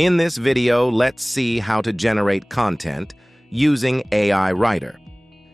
In this video, let's see how to generate content using AI Writer.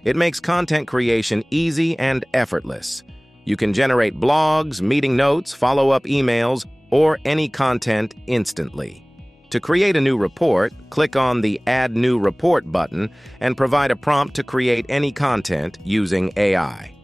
It makes content creation easy and effortless. You can generate blogs, meeting notes, follow-up emails, or any content instantly. To create a new report, click on the Add New Report button and provide a prompt to create any content using AI.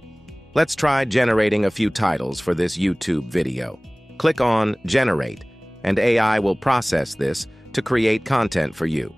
Let's try generating a few titles for this YouTube video. Click on Generate, and AI will process this to create content for you.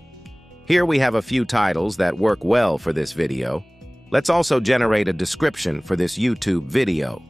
Here we have a few titles that work well for this video. Let's also generate a description for this YouTube video.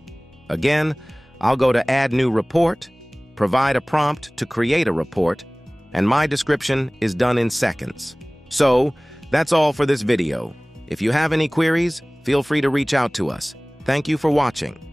Again, I'll go to Add New Report, provide a prompt to create a report, and my description is done in seconds. So, that's all for this video. If you have any queries, feel free to reach out to us. Thank you for watching.